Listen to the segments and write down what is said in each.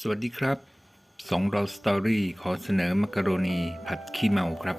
สวัสดีครับสองเราสตอรี่ขอเสนอมักกะโรนีผัดขี้เมาครับ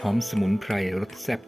หอมสมุนไพรรสแซ่บ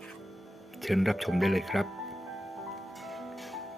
เชิญรับชมได้เลยครับ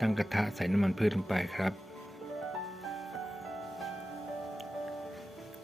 ตั้งกระทะใส่น้ำมันพืชลงไปครับ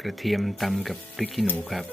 กระเทียมตำกับพริกขี้หนูครับ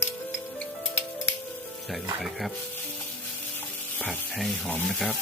ใส่ลงไปครับ ผัดให้หอมนะครับ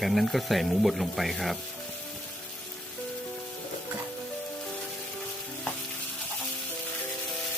จากนั้นก็ใส่หมูบดลงไปครับ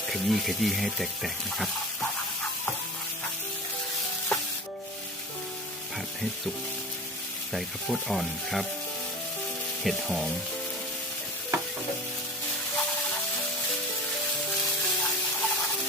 ขยี้ขยี้ให้แตกๆนะครับ ผัดให้สุก ใส่ข้าวโพดอ่อนครับ เห็ดหอม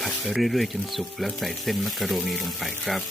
ผัดไปเรื่อยๆ จนสุกแล้วใส่เส้นมักกะโรนีลงไปครับ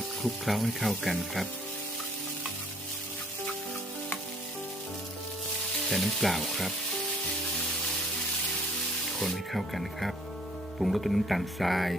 ผัดคลุกเคล้าให้เข้ากันครับใส่น้ำเปล่าครับ คนให้เข้ากันนะครับ ปรุงรสด้วยน้ำตาลทราย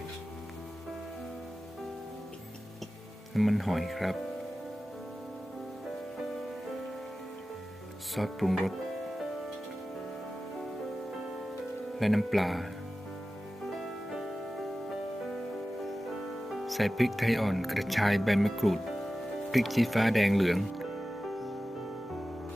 น้ำมันหอยครับ ซอสปรุงรสและน้ำปลา ใส่พริกไทยอ่อนกระชายใบมะกรูด พริกชี้ฟ้าแดงเหลือง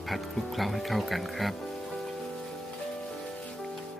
ผัดคลุกเคล้าให้เข้ากันครับ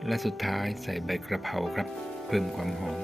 และสุดท้ายใส่ใบกระเพราครับ เพิ่มความหอม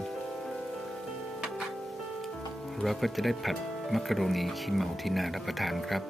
เราก็จะได้ผัดมักกะโรนีขี้เมาที่น่ารับประทานครับ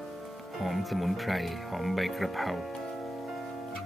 หอมสมุนไพร หอมใบกระเพรา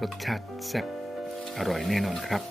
รสชาติแซ่บอร่อยแน่นอนครับ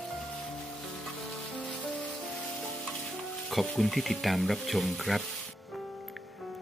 ขอบคุณที่ติดตามรับชมครับ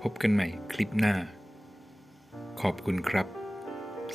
พบกันใหม่คลิปหน้า ขอบคุณครับ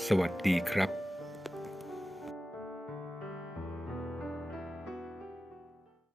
สวัสดีครับ